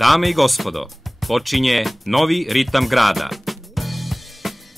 Dame i gospodo, počinje novi ritam grada.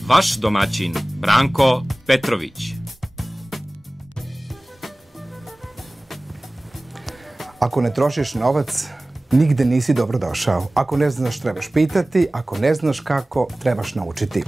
Vaš domaćin Branko Petrović. Ako ne trošiš novac, nigde nisi dobro došao. Ako ne znaš, trebaš pitati. Ako ne znaš kako, trebaš naučiti.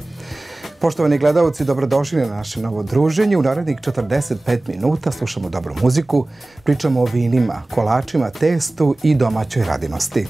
Poštovani gledalci, dobrodošli na naše novo druženje. U narednih 45 minuta slušamo dobru muziku, pričamo o vinima, kolačima, testu i domaćoj radinosti.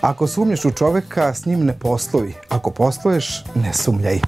Ako sumnješ u čoveka, s njim ne poslovi. Ako posluješ, ne sumljaj.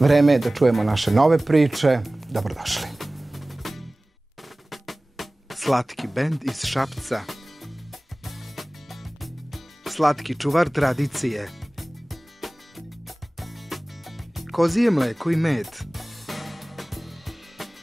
Vreme je da čujemo naše nove priče. Dobrodošli. Slatki bend iz Šapca. Slatki čuvar tradicije. Kozije mleko i med.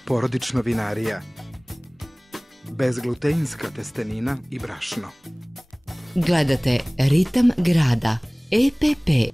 Porodično vinarija. Bezgluteinska testenina i brašno. Gledate Ritam grada EPP.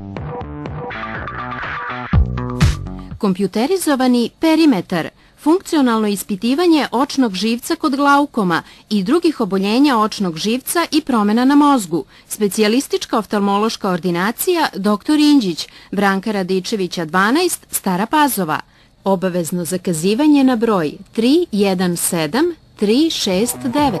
Kompjuterizovani perimetar, funkcionalno ispitivanje očnog živca kod glaukoma i drugih oboljenja očnog živca i promjena na mozgu. Specijalistička oftalmološka ordinacija dr. Inđić, Branka Radičevića 12, Stara Pazova. Obavezno zakazivanje na broj 317 369.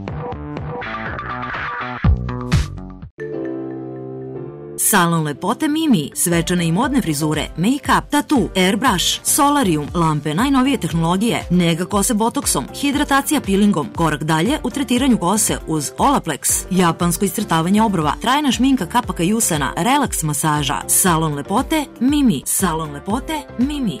Salon lepote Mimi, svečane i modne frizure, make-up, tatu, airbrush, solarium, lampe najnovije tehnologije, nega kose botoksom, hidratacija peelingom, korak dalje u tretiranju kose uz Olaplex, japansko iscrtavanje obrova, trajna šminka kapaka i relaks masaža, salon lepote Mimi, salon lepote Mimi.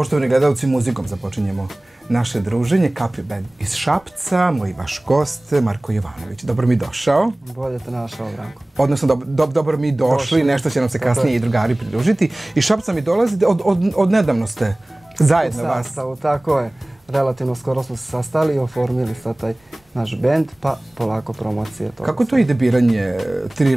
Poštovani gledalci, muzikom započinjemo naše druženje. Capri Band iz Šapca, moj vaš gost, Marko Jovanović. Dobro mi došao. Bolje te našao, Branko. Odnosno, do, do, dobro mi došli, došli, nešto će nam se kasnije i drugari pridružiti. I Šapca mi dolazi, od, od, od nedavno ste zajedno vas. Sastavu, tako je. Relativno skoro smo se sastali i oformili sad taj naš band, pa polako promocije. Toga kako to ide biranje tri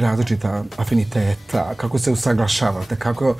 različita afiniteta? Kako se usaglašavate? Kako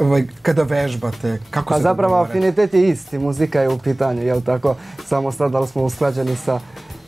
ovaj, kada vežbate, kako pa se zapravo afinitet je isti, muzika je u pitanju, jel tako? Samo sad da li smo usklađeni sa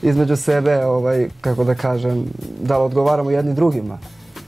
između sebe, ovaj, kako da kažem, da li odgovaramo jedni drugima.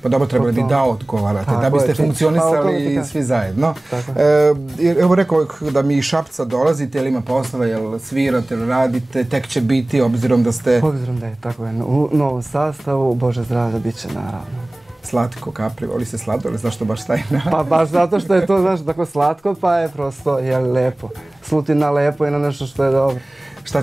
Pa dobro, trebali bi da odgovarate, da biste je, funkcionisali pa, svi zajedno. E, evo rekao da mi iz Šapca dolazite, ili ima poslova, jel svirate, radite, tek će biti, obzirom da ste... Obzirom da je tako je, u novom sastavu, Bože zdravlja, bit će naravno slatko kapri, voli se sladole, zašto baš taj na... Pa baš zato što je to, znaš, tako slatko, pa je prosto, je lepo. Sluti na lepo i na nešto što je dobro. Šta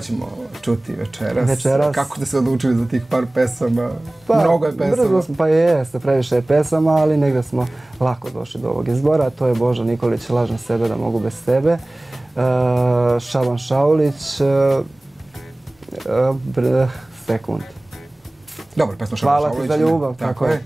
ćemo čuti večeras? Večeras. Kako ste se odlučili za tih par pesama? Pa, Mnogo je pesama. Brzo smo, pa jeste, previše je pesama, ali negde smo lako došli do ovog izbora. To je Boža Nikolić, lažno sebe da mogu bez sebe. Uh, Šaban Šaulić, uh, uh, sekund. Dobro, pesma Šaban Šaulić. Hvala ti za ljubav, tako, tako je. je.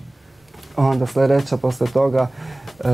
Onda sljedeća posle toga uh,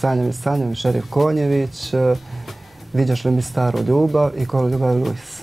Sanjam i Sanjam Šerif Konjević, uh, Viđaš li mi staru ljubav i Kolo ljubav Luis.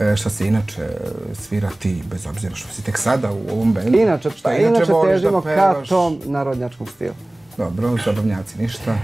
E, šta se inače svira ti, bez obzira što si tek sada u ovom bendu? Inače, šta pa, inače, inače težimo ka tom narodnjačkom stilu. Dobro, zabavnjaci, ništa?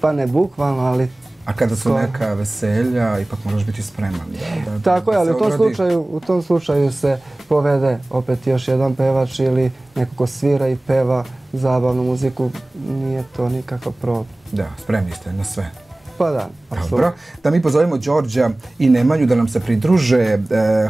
Pa ne bukvalno, ali A kada su neka veselja, ipak moraš biti spreman. Da, da, Tako je, ali u tom, slučaju, u tom slučaju se povede opet još jedan pevač ili neko ko svira i peva zabavnu muziku. Nije to nikakav problem. Da, spremni ste na sve. Pa da, apsolutno. Dobro, da mi pozovemo Đorđa i Nemanju da nam se pridruže eh,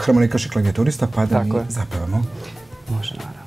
harmonikaš i klavijaturista, pa da Tako mi je. zapevamo. Može, naravno.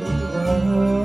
you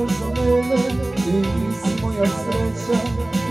te žalele, ti si moja sreća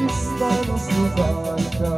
i starost mi zajka.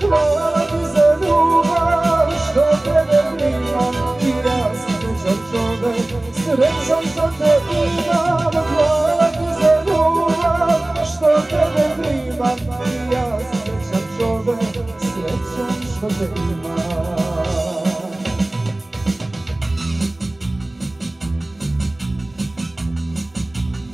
Hvala ti za ljubav što tebe primam i ja sam srećan čovek, srećan što te imam. Hvala ti za ljubav što tebe primam i ja sam srećan čovek, srećan što te imam.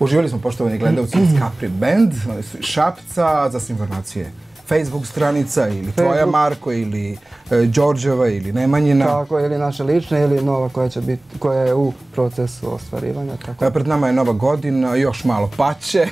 Uživali smo poštovani gledalci iz Capri Band, oni su iz Šapca, za sve informacije Facebook stranica ili tvoja Facebook. Marko ili e, Đorđeva ili Nemanjina. Tako, ili naše lične ili nova koja će biti, koja je u procesu ostvarivanja. Tako. E, Pred nama je nova godina, još malo paće,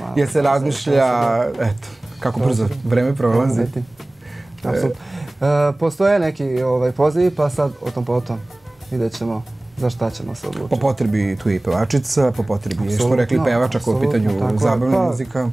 malo jer se razmišlja, eto, kako brzo vreme prolazi. Apsolutno. E, postoje neki ovaj, pozivi, pa sad o tom potom vidjet ćemo za šta ćemo se Po odlučiti. potrebi tu je i pevačica, po potrebi je što rekli Apsolutno, pevač ako je u pitanju zabavna Pa, muzika.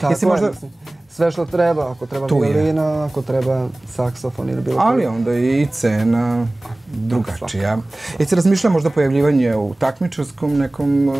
Tako Jesi je, možda, mislim. Sve što treba, ako treba violina, ako treba saksofon ili bilo ali koji. onda je i cena drugačija. Jesi razmišljala možda pojavljivanje u takmičarskom nekom e,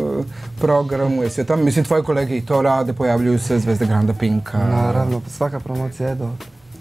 programu? Jesi tamo, mislim, tvoje kolege i to rade, pojavljuju se Zvezda Granda Pinka. Naravno, svaka promocija je do...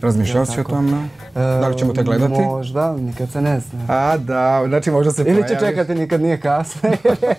Razmišljala si o tome? Da li ćemo te gledati? E, Možda, nikad se ne zna. A, da, znači možda se Ili će pojaviš. čekati nikad nije kasno.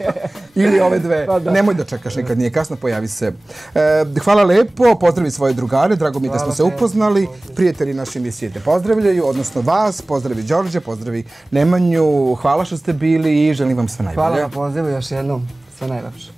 Ili ove dve. Pa da. Nemoj da čekaš, nikad nije kasno, pojavi se. E, hvala lepo, pozdravi svoje drugare, drago mi da smo se upoznali. Prijatelji naše emisije te pozdravljaju, odnosno vas, pozdravi Đorđe, pozdravi Nemanju, hvala što ste bili i želim vam sve najbolje. Hvala na pozivu još jednom. Sve najlepše.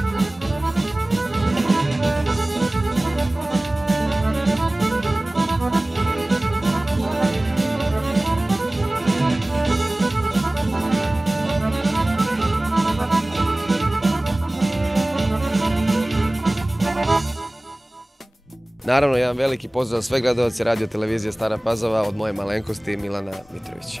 Naravno, jedan veliki pozdrav za sve gledalce radio televizije Stara Pazova od moje malenkosti Milana Mitrovića.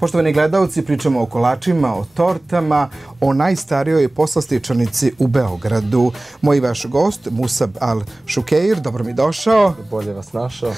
Poštovani gledalci, pričamo o kolačima, o tortama, o najstarijoj poslastičanici u Beogradu. Moj vaš gost, Musab Al-Šukeir, dobro mi došao. Bolje vas našao. E,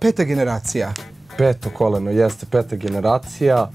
peta generacija. Peto koleno, jeste peta generacija.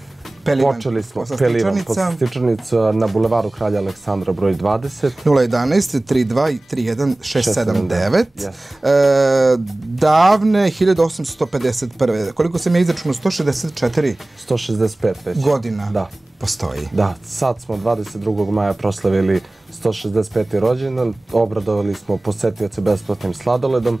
Pelivan Počeli smo. Pelivan poslastičanica na bulevaru Kralja Aleksandra broj 20. 011 32 31 679. Yes. E, davne 1851. Koliko sam ja izračunao? 164 165 već. godina Da. postoji. Da, sad smo 22. maja proslavili 165. rođendan, obradovali smo posetioce besplatnim sladoledom,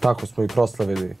tako smo i proslavili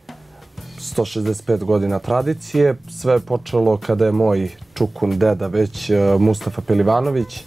165 godina tradicije. Sve je počelo kada je moj čukun deda, već e, Mustafa Pelivanović, e,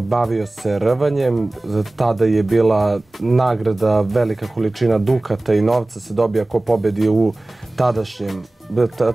bavio se rvanjem. Tada je bila nagrada, velika količina dukata i novca se dobija ko pobedi u tadašnjem,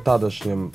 tadašnjem e,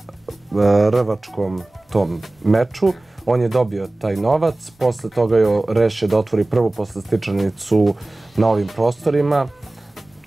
rvačkom tom meču. On je dobio taj novac, posle toga je rešio da otvori prvu poslastičanicu na ovim prostorima.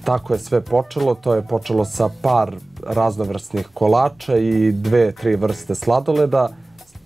Tako je sve počelo, to je počelo sa par raznovrsnih kolača i dve, tri vrste sladoleda.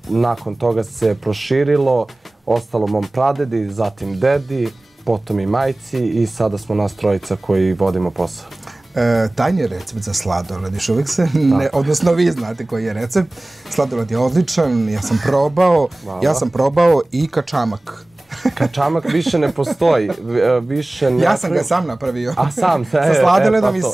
Nakon toga se proširilo, ostalo mom pradedi, zatim dedi, potom i majci i sada smo nas trojica koji vodimo posao. E, tajni recept za sladoled, još uvijek se, ne, odnosno vi znate koji je recept. Sladoled je odličan, ja sam probao, ja sam probao i kačamak. Kačamak više ne postoji, e, više ne... Ja sam ga sam napravio. A sam, sa e, sladoledom e, i pa to,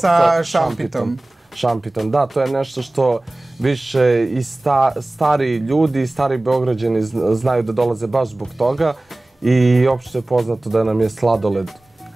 sa to, šampitom. Šampitom, da, to je nešto što više i sta, stari ljudi, stari beograđani zn- znaju da dolaze baš zbog toga i opšte je poznato da nam je sladoled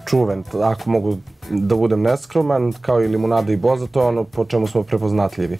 čuven, ako mogu da budem neskroman, kao i limunada i boza, to je ono po čemu smo prepoznatljivi.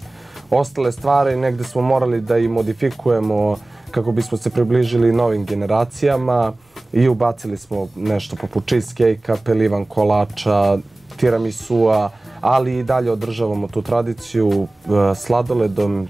Ostale stvari negde smo morali da i modifikujemo kako bismo se približili novim generacijama i ubacili smo nešto poput cheesecake-a, pelivan kolača, tiramisua, ali i dalje održavamo tu tradiciju e, sladoledom e,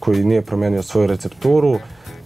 koji nije promijenio svoju recepturu,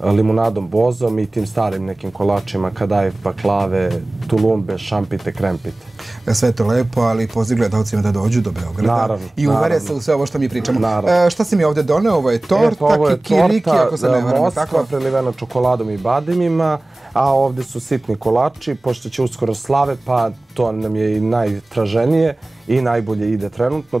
limunadom bozom i tim starim nekim kolačima, kadajf, baklave, tulumbe, šampite, krempite. E, Sve to lepo, ali poziv gledalcima da dođu do Beograda Naravno, i uvere se u sve ovo što mi pričamo. Naravno. E, šta si mi ovdje doneo? Ovo je torta, E, pa ovo je kikiriki, torta, ako se ne e, varam, Moskva tako? prelivena čokoladom i bademima, a ovdje su sitni kolači, pošto će uskoro slave, pa to nam je i najtraženije i najbolje ide trenutno.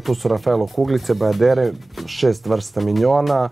Tu su Rafaelo kuglice, bajadere, šest vrsta minjona,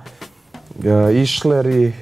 e, išleri,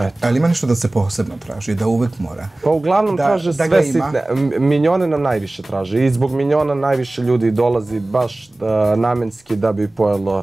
eto. Ali ima nešto da se posebno traži, da uvek mora. Pa uglavnom Da- traže da sve sitne. Minjone nam najviše traže i zbog minjona najviše ljudi dolazi baš uh, namenski da bi pojelo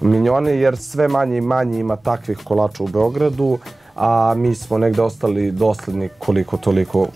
minjone, jer sve manje i manje ima takvih kolača u Beogradu, a mi smo negde ostali dosledni koliko toliko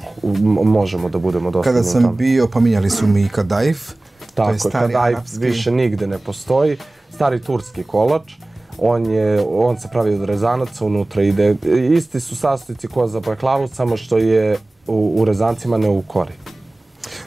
možemo da budemo dosledni Kada sam bio, pominjali su mi i kadajf, Tako, je, stari kadaj arapski. više nigde ne postoji. Stari turski kolač, on, je, on se pravi od rezanaca, unutra ide, isti su sastojci ko za baklavu, samo što je u, u rezancima ne u kori.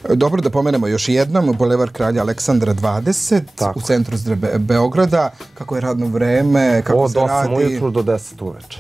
Dobro da pomenemo još jednom, Boulevard Kralja Aleksandra 20 Tako. u centru Zdre- Be- Beograda. Kako je radno vreme, kako Od se 8 radi, ujutru do 10 uveče.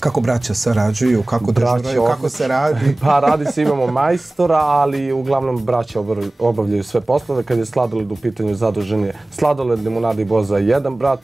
kako braća sarađuju, kako dežuraju, kako se radi. Pa radi se, imamo majstora, ali uglavnom braća obavljaju sve poslove. Kad je sladoled u pitanju zadužen je sladoled, limunada i boza jedan brat,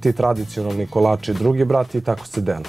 ti tradicionalni kolači drugi brat i tako se dela.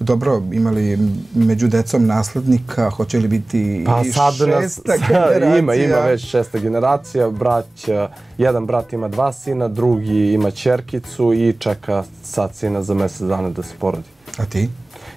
Dobro, imali među decom naslednika, hoće li biti Pa i sad nas, šesta generacija? ima, ima već šesta generacija, brać, e, jedan brat ima dva sina, drugi ima čerkicu i čeka sad sina za mjesec dana da se porodi. A ti?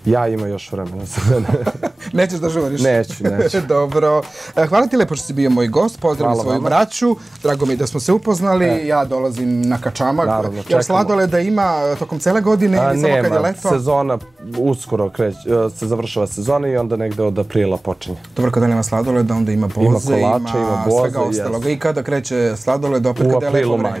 Ja ima još vremena za mene. Nećeš da žuriš? Neću, neću. Dobro. E, Hvala ti lepo što si bio moj gost. Pozdrav Hvala svoju vama. braću. Drago mi da smo se upoznali. Ja dolazim na kačamak. Naravno, Jer čekamo. sladoleda ima tokom cele godine A, ili samo kad je nema, leto? sezona uskoro kreć, e, se završava sezona i onda negde od aprila počinje. Dobro, kada nema sladoleda, onda ima boze, Ima kolača, ima boze, svega ostaloga. jest. I kada kreće sladoled, opet U kada je lepo vreme.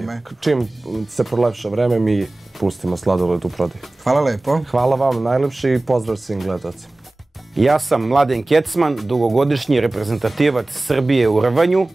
maju. Čim se prolepša vreme, mi pustimo sladoled u prodaju. Hvala lepo. Hvala vam najlepši i pozdrav svim gledalcima. Ja sam Mladen Kecman, dugogodišnji reprezentativac Srbije u rvanju.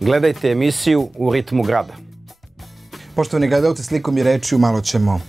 Gledajte emisiju U ritmu grada. Poštovani gledalci, slikom i rečju malo ćemo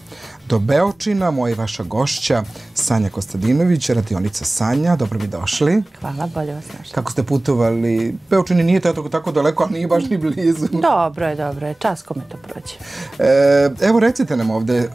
do Beočina. Moja i vaša gošća Sanja Kostadinović, radionica Sanja. Dobro mi došli. Hvala, bolje vas našli. Kako ste putovali? Beočini nije tako, tako daleko, ali nije baš ni blizu. Dobro je, dobro je. Čas kome to prođe. E, evo recite nam ovde, e,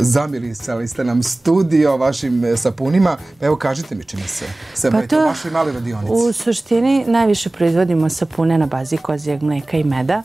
zamirisali ste nam studio vašim e, sapunima. Evo kažite mi čime se, se pa to, u vašoj mali radionici. U suštini najviše proizvodimo sapune na bazi kozijeg mleka i meda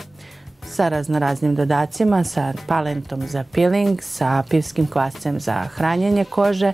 sa raznoraznim dodacima, sa palentom za peeling, sa pivskim kvascem za hranjenje kože,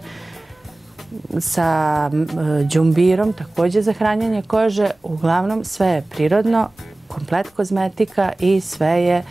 sa e, džumbirom također za hranjenje kože. Uglavnom sve je prirodno, komplet kozmetika i sve je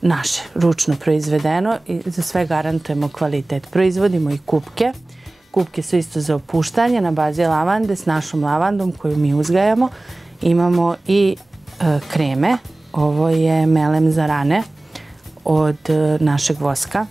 naše, ručno proizvedeno i za sve garantujemo kvalitet. Proizvodimo i kupke. Kupke su isto za opuštanje na bazi lavande s našom lavandom koju mi uzgajamo. Imamo i e, kreme Ovo je melem za rane od e, našeg voska.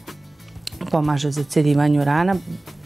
Pomaže za cedivanju rana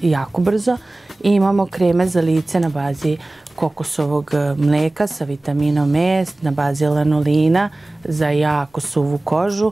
jako brzo. I imamo kreme za lice na bazi kokosovog e, mleka sa vitaminom E, na bazi lanolina za jako suvu kožu.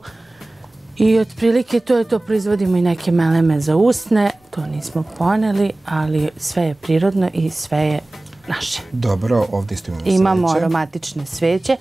I otprilike to je to, proizvodimo i neke meleme za usne, to nismo poneli, ali sve je prirodno i sve je naše. Dobro, ovdje isto imamo sveće. Imamo aromatične sveće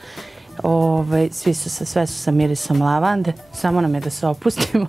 Ove, svi su sa, sve su sa mirisom lavande, samo nam je da se opustimo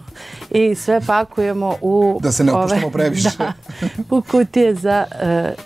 i sve pakujemo u... Da se ne opuštamo previše. Da, u kutije za,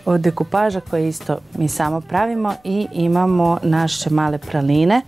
uh, od dekupaža koje isto mi samo pravimo i imamo naše male praline,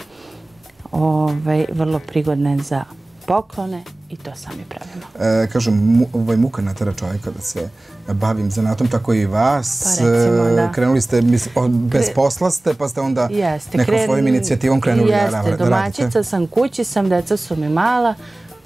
ove, vrlo prigodne za poklone i to sami pravimo. E, kažem, mu, je muka natera čovjeka da se bavim zanatom, tako i vas. Pa recimo, e, da. Krenuli ste, mis, o, bez posla ste, pa ste onda Jeste, nekom kren... svojim inicijativom krenuli Jeste, da, radite. domaćica sam, kući sam, deca su mi mala,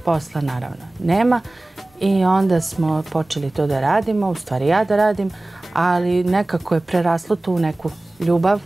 posla naravno nema. I onda smo počeli to da radimo, u stvari ja da radim, ali nekako je preraslo tu u neku ljubav,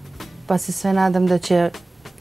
pa se sve nadam da će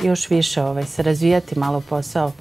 još više ovaj, se razvijati malo posao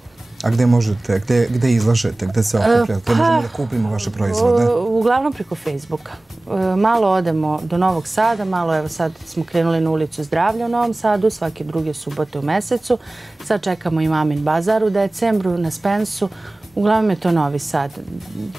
A gde možete, gde, gde izlažete, gde se okupljate, gde možemo da kupimo vaše proizvode? Uglavnom preko Facebooka. E, malo odemo do Novog Sada, malo evo sad smo krenuli na ulicu Zdravlja u Novom Sadu, svake druge subote u mesecu. Sad čekamo i Mamin bazar u decembru na Spensu. Uglavnom je to Novi Sad.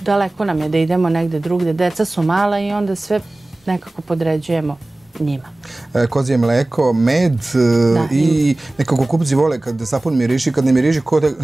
Daleko nam je da idemo negde drugde. Deca su mala i onda sve nekako podređujemo njima. E, kozije mleko, med e, da, i nekako kupci vole kad sapun miriši, kad ne miriši kod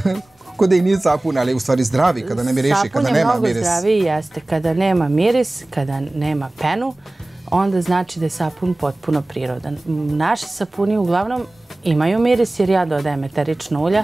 Kod da i nije sapun, ali u stvari zdravi kada ne miriši, kada nema miris. Sapun je mnogo zdraviji, jeste. Kada nema miris, kada nema penu, onda znači da je sapun potpuno prirodan. Naši sapuni uglavnom imaju miris jer ja dodajem eterično ulja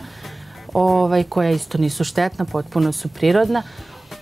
ovaj, koja isto nisu štetna, potpuno su prirodna.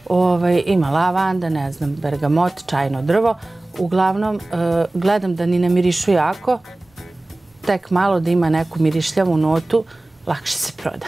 Ovaj, ima lavanda, ne znam, bergamot, čajno drvo, uglavnom e, gledam da ni ne mirišu jako, tek malo da ima neku mirišljavu notu, lakše se proda.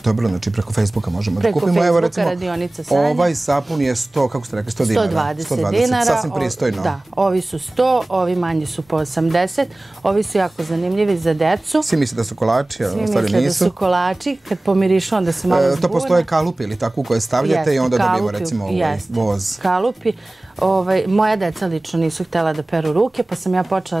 Dobro, znači preko Facebooka možemo preko da kupimo. Facebooka, Evo recimo, radionica Sanja. ovaj sapun je 100, kako ste rekli, 100 dinara. 120, 120 dinara. Sasvim pristojno. Da, ovi su 100, ovi manji su po 80. Ovi su jako zanimljivi za decu. Svi misle da su kolači, a Svi stvari misle nisu. da su kolači. Kad pomirišu, onda se malo e, zbune. To postoje kalupi ili tako koje stavljate jeste, i onda kalupi, dobijemo recimo ovaj voz. Kalupi. Ovaj, moja deca lično nisu htjela da peru ruke, pa sam ja počela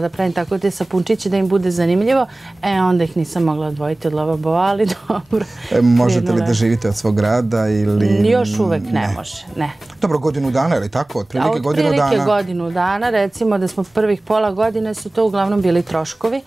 da pravim tako te sapunčiće da im bude zanimljivo. E, onda ih nisam mogla odvojiti od lavabo, ali dobro. E, možete li da živite od svog rada ili... Još uvek ne, ne može, ne. Dobro, godinu dana ili tako? Otprilike godinu dana? Otprilike godinu dana. Recimo da smo prvih pola godine su to uglavnom bili troškovi.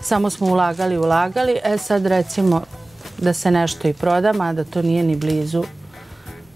Samo smo ulagali, ulagali. E sad recimo da se nešto i prodam, a da to nije ni blizu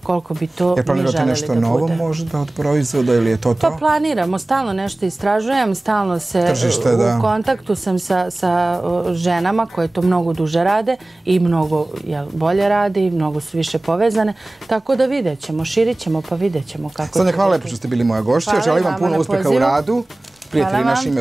koliko bi to mi želeli da bude. nešto novo možda od proizvoda ili je to to? Pa planiramo, stalno nešto istražujem, stalno se Tržište, u da. kontaktu sam sa, sa ženama koje to mnogo duže rade i mnogo jel, bolje rade i mnogo su više povezane. Tako da vidjet ćemo, širit ćemo pa vidjet ćemo kako Sanja, hvala lepo što ste bili moja gošća. Hvala Želim vam puno uspeha u radu. Prijatelji naši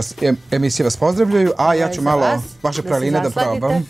emisije vas pozdravljaju, a ja ću malo vaše praline da probam.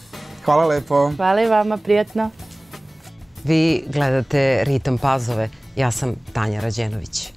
Hvala lepo. Hvala i vama, prijetno. Vi gledate Ritam Pazove, ja sam Tanja Rađenović.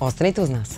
Ostanite uz nas.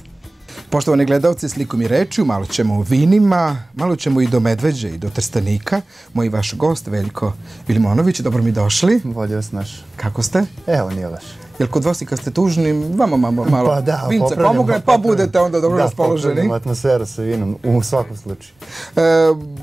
Poštovani gledalci, slikom i rečju, malo ćemo o vinima, malo ćemo i do Medveđe i do Trstanika. Moj vaš gost, Veljko Vilimonović, dobro mi došli. Bolje vas naš. Kako ste? Evo, nije loš. Jel kod vas i kad ste tužni, vama malo, malo Pa da, vinca pomogne, pa budete onda dobro da, raspoloženi. popravljamo atmosferu sa vinom, u svakom slučaju. E,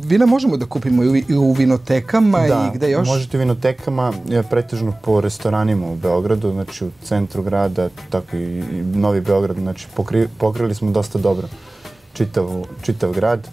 vina možemo da kupimo i u, i u vinotekama da, i gde još? možete u vinotekama, je, pretežno po restoranima u Beogradu, znači u centru grada, tako i, i Novi Beograd, znači pokri, pokrili smo dosta dobro čitav, čitav grad.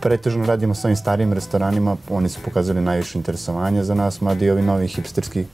Pretežno radimo sa ovim starijim restoranima, oni su pokazali najviše interesovanja za nas, mada i ovi novi hipsterski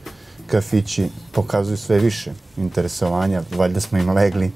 kafići pokazuju sve više interesovanja, valjda smo im legli,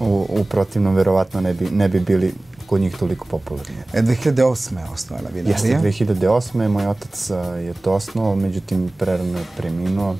u, u protivnom verovatno ne bi, ne bi bili kod njih toliko popularni. E, 2008. je osnovana vinarija. Jeste 2008. Moj otac je to osnovao, međutim prerano je preminuo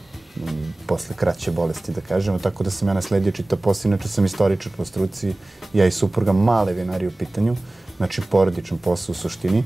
posle kraće bolesti, da kažemo, tako da sam ja nasledio čita posao, inače sam istoričar po struci, ja i supruga male vinari u pitanju, znači porodičan posao u suštini.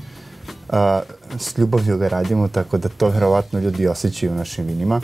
A, s ljubavlju ga radimo, tako da to verovatno ljudi osjećaju u našim vinima.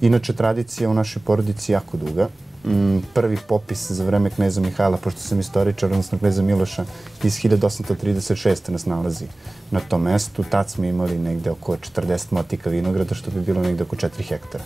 Inače, tradicija u našoj porodici je jako duga. Mm, Prvi popis za vreme kneza Mihajla, pošto sam istoričar, odnosno kneza Miloša, iz 1836. nas nalazi na tom mestu. Tad smo imali negde oko 40 motika vinograda, što bi bilo negde oko 4 hektara.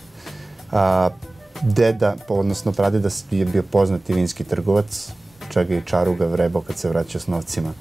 A, deda, odnosno pradeda je bio poznati vinski trgovac, čak i Čaruga vrebao kad se vraćao s novcima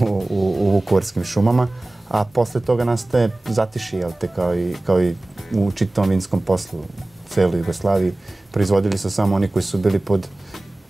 u, u, u Vukovarskim šumama, a posle toga nastaje zatiši, jel te, kao i, kao i u čitom vinskom poslu u celoj Jugoslaviji. Proizvodili su samo oni koji su bili pod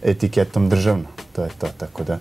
etiketom državno, to je to, tako da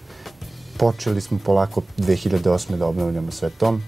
počeli smo polako 2008. da obnavljamo sve to.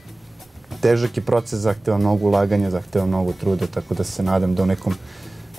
Težak je proces, zahteva mnogo ulaganja, zahteva mnogo truda, tako da se nadam da u nekom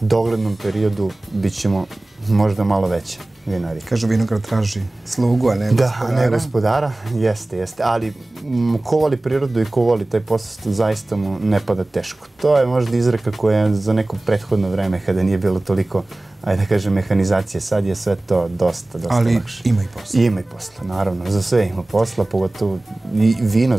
doglednom periodu bit ćemo možda malo veće vinari. Kažu vinograd traži slugu, a ne Da, gospodara. ne gospodara, jeste, jeste. Ali m, ko voli prirodu i ko voli taj posao, zaista mu ne pada teško. To je možda izreka koja je za neko prethodno vreme kada nije bilo toliko, ajde da kažem, mehanizacije. Sad je sve to dosta, dosta Ali lakše. ima i posla. Ima i posla, naravno. Za sve ima posla, pogotovo i vino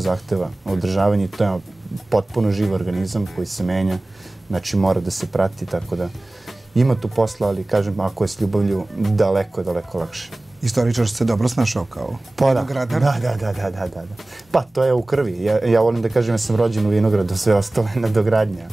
zahteva održavanje. To je potpuno živ organizam koji se menja, znači mora da se prati, tako da ima tu posla, ali kažem, ako je s ljubavlju, daleko, daleko lakše. Istoričar se dobro snašao kao Pa da, vinogradar. da, da, da, da, da, da. Pa to je u krvi. Ja, ja volim da kažem da sam rođen u vinogradu, sve ostalo je nadogradnja.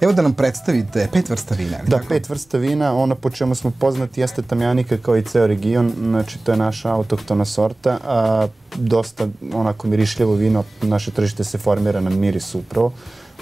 Evo da nam predstavite pet vrsta vina. Da, tako? pet vrsta vina, ono po čemu smo poznati jeste tamjanika kao i ceo region, znači to je naša autoktona sorta, a dosta onako mirišljivo vino, naše tržište se formira na mirisu upravo.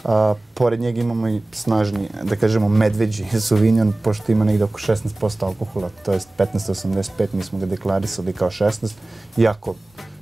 A, pored njega imamo i snažni, da kažemo, medveđi suvinjon, pošto ima negde oko 16% alkohola, to je 1585, mi smo ga deklarisali kao 16, jako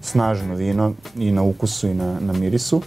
snažno vino i na ukusu i na, na mirisu.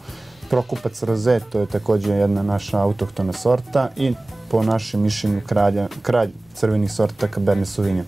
Prokupac roze, to je također jedna naša autohtona sorta i po našem mišljenju kralja, kralj crvenih sorta Cabernet Sauvignon.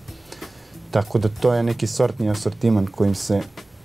Tako da to je neki sortni asortiman kojim, se,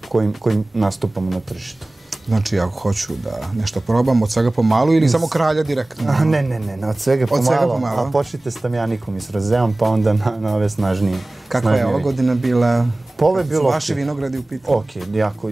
kojim, kojim nastupamo na tržištu. Znači, ako hoću da nešto probam, od svega pomalo ili samo kralja direktno? A, ne, ne, ne, od svega Od pomalo. svega pomalo. A počnite s tamjanikom i s rozeom, pa onda na, na ove snažnije. Kakva je snažnije ova vina. godina bila? Pa ovo je Kad bilo su Vaši okej. vinogradi u pitanju. Ok, jako,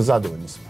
zadovoljni smo.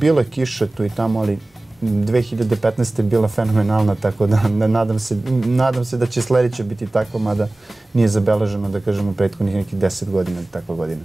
Je kiše tu i tamo, ali 2015. je bila fenomenalna, tako da da nadam se, nadam se da će sljedeća biti takva, mada nije zabeleženo, da kažemo, prethodnih nekih 10 godina ili takva godina.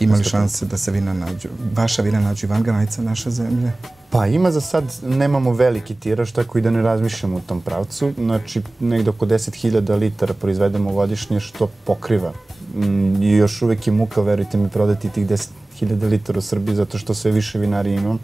Ima li šanse da se vina nađu, vaša vina nađu van granica naše zemlje? Pa ima za sad, nemamo veliki tiraž, tako i da ne razmišljamo u tom pravcu. Znači, negde oko 10.000 litara proizvedemo godišnje, što pokriva. Mm, I još uvek je muka, verujte mi, prodati tih 10.000 litara u Srbiji, zato što sve više vinari imam.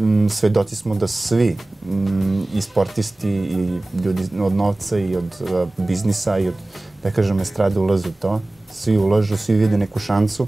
Mm, svedoci smo da svi, mm, i sportisti, i ljudi od novca, i od e, biznisa, i od, da kažem, estrade ulaze u to. Svi ulažu, svi vide neku šansu.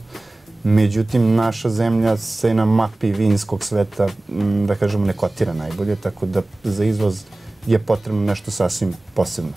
Međutim, naša zemlja se na mapi vinskog sveta, mm, da kažemo, ne kotira najbolje, tako da za izvoz je potrebno nešto sasvim posebno,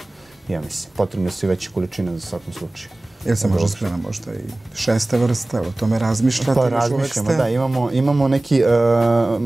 ja mislim. Potrebne su i veće količine za svakom slučaju. Jel se može sprema možda i šesta vrsta, o tome razmišljate? Pa razmišljamo, da, imamo, imamo neki, uh,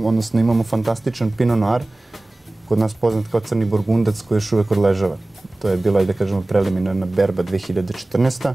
odnosno imamo fantastičan Pinot Noir, kod nas poznat kao crni burgundac koji još uvek odležava. To je bila, i da kažemo, preliminarna berba 2014.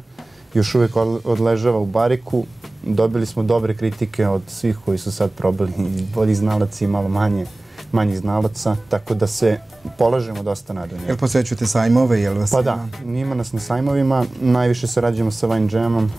Još od- odležava u bariku. Dobili smo dobre kritike od svih koji su sad probali, bolji znalaci i malo manje manjih znalaca, tako da se polažemo dosta nadu u njega. Jel posvećujete sajmove, jel vas Pa da, ima nas na sajmovima, najviše sarađujemo sa Wine Jamom,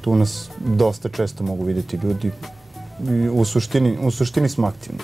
tu nas dosta često mogu vidjeti ljudi, i u suštini, u suštini smo aktivni.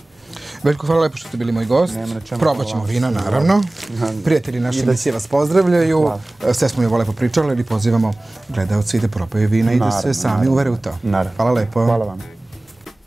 Veljko, hvala lepo što ste bili moj gost. Na Probat ćemo vina, naravno. Prijatelji naše da- vas pozdravljaju. Hvala. Sve smo je lepo pričali i pozivamo gledalci da probaju vina i da se Naravno, sami naravno. uvere u to. Naravno. Hvala lepo. Hvala vam.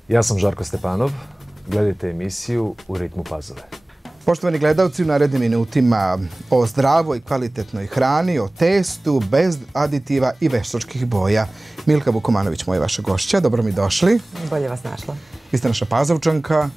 Ja sam Žarko Stepanov. Gledajte emisiju U ritmu pazove. Poštovani gledalci, u narednim minutima o zdravoj, kvalitetnoj hrani, o testu, bez aditiva i veštačkih boja. Milka Vukomanović, moja vaša gošća, dobro mi došli. Bolje vas našla. Vi ste naša pazovčanka,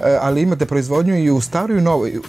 e, ali imate proizvodnju i u staroj i u novoj.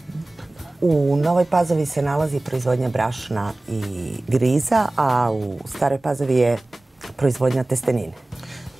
U Novoj Pazovi se nalazi proizvodnja brašna i griza, a u Staroj Pazovi je proizvodnja testenine.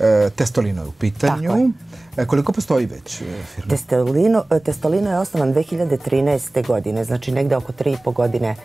E, Testolino je u pitanju. Tako je. E, koliko postoji već e, firma? Testolino, e, Testolino je osnovan 2013. godine, znači negde oko 3,5 godine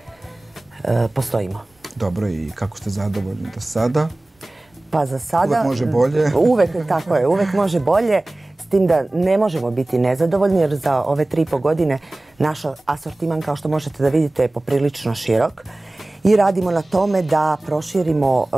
e, postojimo. Dobro, i kako ste zadovoljni do sada? Pa za sada... Uvek može bolje. Uvek, tako je, uvek može bolje. S tim da ne možemo biti nezadovoljni jer za ove tri i po godine naš asortiman, kao što možete da vidite, je poprilično širok. I radimo na tome da proširimo e,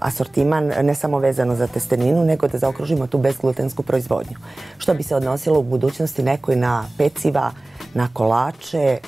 asortiman ne samo vezano za testeninu, nego da zaokružimo tu bezglutensku proizvodnju. Što bi se odnosilo u budućnosti nekoj na peciva, na kolače,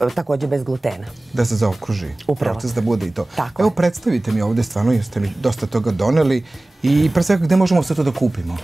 e, takođe bez glutena. Da se zaokruži Upravo. proces, da bude i to. Tako Evo, predstavite mi ovdje, stvarno, jer ste mi dosta toga doneli i pre svega gde možemo sve to da kupimo?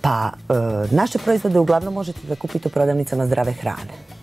Pa, e, naše proizvode uglavnom možete da kupite u prodavnicama zdrave hrane.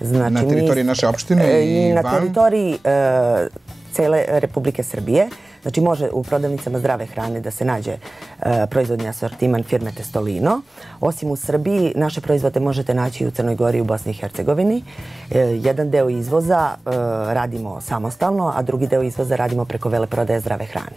Znači, Na teritoriji naše opštine e, i na van? teritoriji e, cele Republike Srbije. Znači, može u prodavnicama zdrave hrane da se nađe e, proizvodni asortiman firme Testolino. Osim u Srbiji, naše proizvode možete naći i u Crnoj Gori i u Bosni i Hercegovini. E, jedan deo izvoza e, radimo samostalno, a drugi deo izvoza radimo preko veleprodaje zdrave hrane.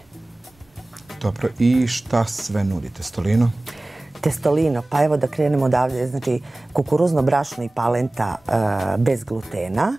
Dobro, i šta sve nudite? Stolino? Testolino, pa evo da krenemo odavde, znači kukuruzno brašno i palenta e, bez glutena,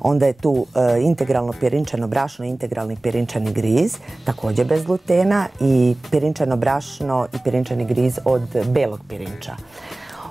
onda je tu e, integralno pirinčano brašno i integralni pirinčani griz, također bez glutena i pirinčano brašno i pirinčani griz od belog pirinča.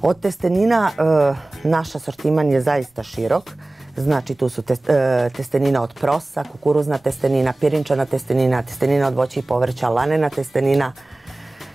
Od testenina e, naš asortiman je zaista širok, Znači tu su test, e, testenina od prosa, kukuruzna testenina, pirinčana testenina, testenina od voća i povrća, lanena testenina,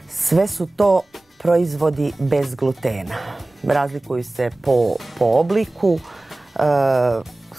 sve su to proizvodi bez glutena. Razlikuju se po, po obliku, e,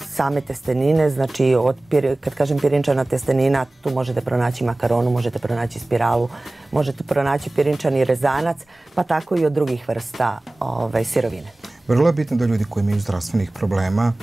same testenine, znači od, pir- kad kažem pirinčana testenina, tu možete pronaći makaronu, možete pronaći spiralu, možete pronaći pirinčani rezanac, pa tako i od drugih vrsta ovaj, sirovine. Vrlo je bitno da ljudi koji imaju zdravstvenih problema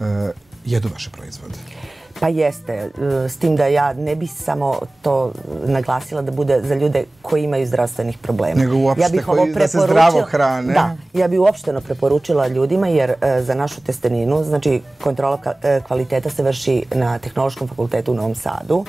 e, jedu vaše proizvode. Pa jeste, e, s tim da ja ne bi samo to naglasila da bude za ljude koji imaju zdravstvenih problema. Nego uopšte ja bih ovo koji- da se preporučila- zdravo hrane. Da, ja bih uopšteno preporučila ljudima jer e, za našu testeninu, znači kontrola e, kvaliteta se vrši na Tehnološkom fakultetu u Novom Sadu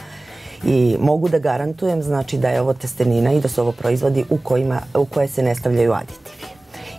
i mogu da garantujem znači da je ovo testenina i da su ovo proizvodi u, kojima, u koje se ne stavljaju aditivi.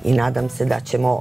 I nadam se da ćemo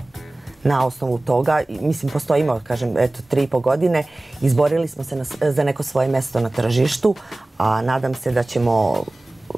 na osnovu toga, mislim, postojimo, kažem, eto, tri i po godine, izborili smo se na, za neko svoje mesto na tržištu, a nadam se da ćemo e,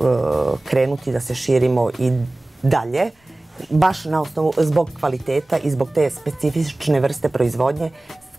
krenuti da se širimo i dalje, baš na osnovu, zbog kvaliteta i zbog te specifične vrste proizvodnje,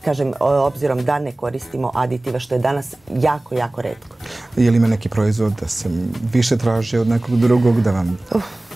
kažem, o- obzirom da ne koristimo aditive, što je danas jako, jako redko. Je li ima neki proizvod da se više traži od nekog drugog, da vam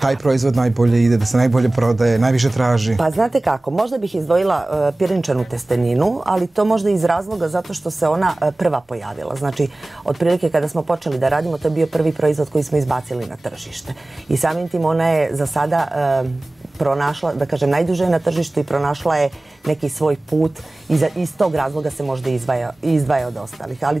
taj proizvod najbolje ide, da se najbolje prodaje, najviše traži? Pa znate kako, možda bih izdvojila e, uh, pirinčanu testeninu, ali to možda iz razloga zato što se ona uh, prva pojavila. Znači, otprilike kada smo počeli da radimo, to je bio prvi proizvod koji smo izbacili na tržište. I samim tim ona je za sada uh, pronašla, da kažem, najduže na tržištu i pronašla je neki svoj put i za, iz tog razloga se možda izdvaja, izdvaja od ostalih. Ali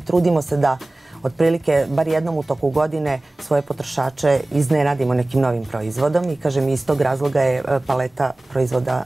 trudimo se da otprilike, bar jednom u toku godine, svoje potrošače iznenadimo nekim novim proizvodom i kažem, iz tog razloga je e, paleta proizvoda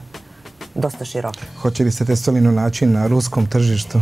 dosta široka. Hoće li se te Stolino naći na ruskom tržištu?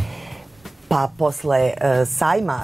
Pa posle e, sajma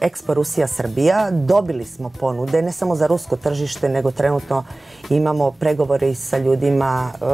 Expo Rusija Srbija dobili smo ponude ne samo za rusko tržište, nego trenutno imamo pregovore i sa ljudima e,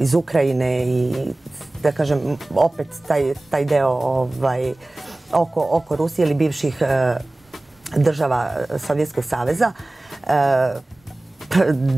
iz Ukrajine i da kažem opet taj, taj deo ovaj, oko, oko Rusije ili bivših e, država Sovjetskog saveza. E,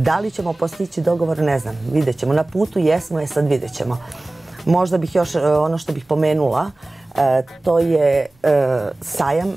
da li ćemo postići dogovor, ne znam, vidjet ćemo. Na putu jesmo, je sad vidjet ćemo. Možda bih još e, ono što bih pomenula, e, to je e, sajam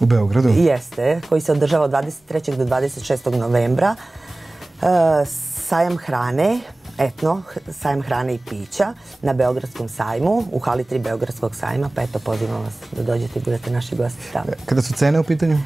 U Beogradu? Jeste, koji se održava od 23. do 26. novembra. Sajam hrane, etno, sajam hrane i pića na Beogradskom sajmu, u hali 3 Beogradskog sajma, pa eto, pozivam vas da dođete i budete naši gosti tamo. Kada su cene u pitanju?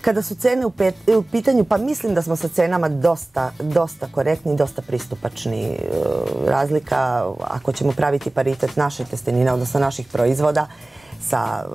Kada su cene u, pet, u pitanju, pa mislim da smo sa cenama dosta, dosta korektni dosta pristupačni. E, razlika, ako ćemo praviti paritet naše testenine, odnosno naših proizvoda, sa e,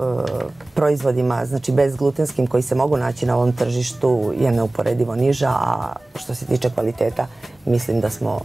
proizvodima znači bezglutenskim koji se mogu naći na ovom tržištu je neuporedivo niža, a što se tiče kvaliteta mislim da smo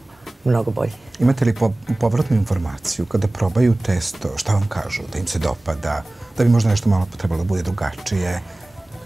mnogo bolji. Imate li po, povratnu informaciju kada probaju testo, šta vam kažu, da im se dopada, da bi možda nešto malo potrebalo da bude drugačije?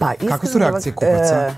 Pa, Kako su reakcije kupaca?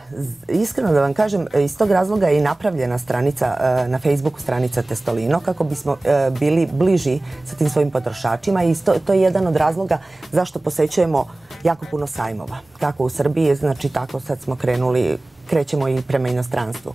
E, iskreno da vam kažem, iz tog razloga je i napravljena stranica e, na Facebooku stranica Testolino kako bismo e, bili bliži sa tim svojim potrošačima i to, to je jedan od razloga zašto posećujemo jako puno sajmova. Kako u Srbiji, znači tako sad smo krenuli, krećemo i prema inostranstvu.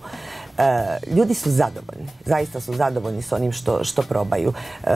E, ljudi su zadovoljni, zaista su zadovoljni s onim što, što probaju. E,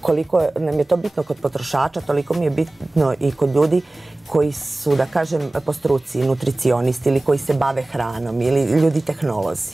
koliko nam je to bitno kod potrošača, toliko mi je bitno i kod ljudi koji su, da kažem, po struci, nutricionisti ili koji se bave hranom ili ljudi tehnolozi.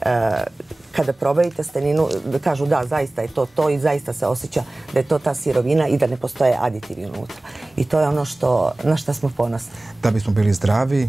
E, kada probaju testeninu, kažu da, zaista je to to i zaista se osjeća da je to ta sirovina i da ne postoje aditivi unutra. I to je ono što, na što smo ponosni. Da bismo bili zdravi,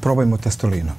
probajmo testolino.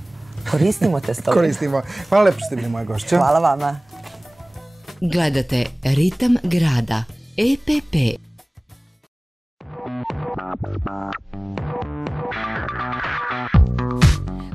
Koristimo testolino. Koristimo. Hvala lepo što ste bili moja gošća. Hvala vama. Gledate Ritam grada. EPP.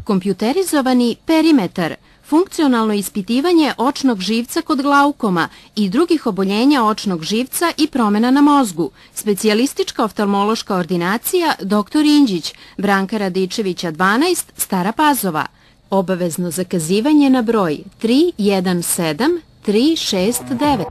Kompjuterizovani perimetar, funkcionalno ispitivanje očnog živca kod glaukoma i drugih oboljenja očnog živca i promjena na mozgu. Specijalistička oftalmološka ordinacija dr. Inđić, Branka Radičevića 12, Stara Pazova. Obavezno zakazivanje na broj 317 369.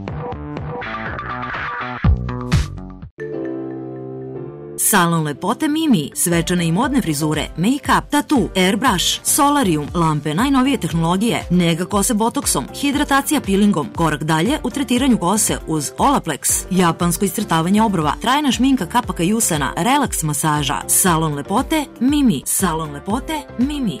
Salon lepote Mimi, svečane i modne frizure, make-up, tatu, airbrush, solarium, lampe najnovije tehnologije, nega kose botoksom, hidratacija peelingom, korak dalje u tretiranju kose uz Olaplex, japansko istrtavanje obrova, trajna šminka kapaka jusana, relaks masaža, salon lepote Mimi, salon lepote Mimi.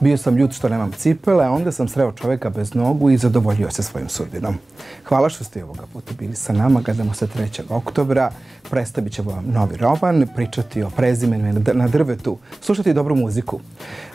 Bio sam ljut što nemam cipele, a onda sam sreo čoveka bez nogu i zadovoljio se svojim sudbinom. Hvala što ste ovoga puta bili sa nama. Gledamo se 3. oktobra. Predstavit ćemo vam novi roman, pričati o prezimenu na drvetu, slušati dobru muziku.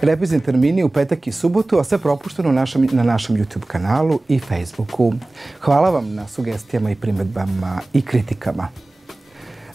Repizni termini u petak i subotu, a sve propušteno našem, na našem YouTube kanalu i Facebooku. Hvala vam na sugestijama i primedbama i kritikama.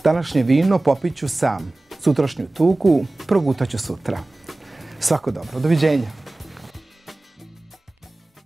Današnje vino popiću sam. Sutrašnju tuku progutaću sutra. Svako dobro, doviđenja.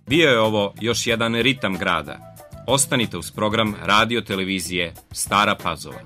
Bio je ovo još jedan ritam grada. Ostanite uz program radio televizije Stara Pazova.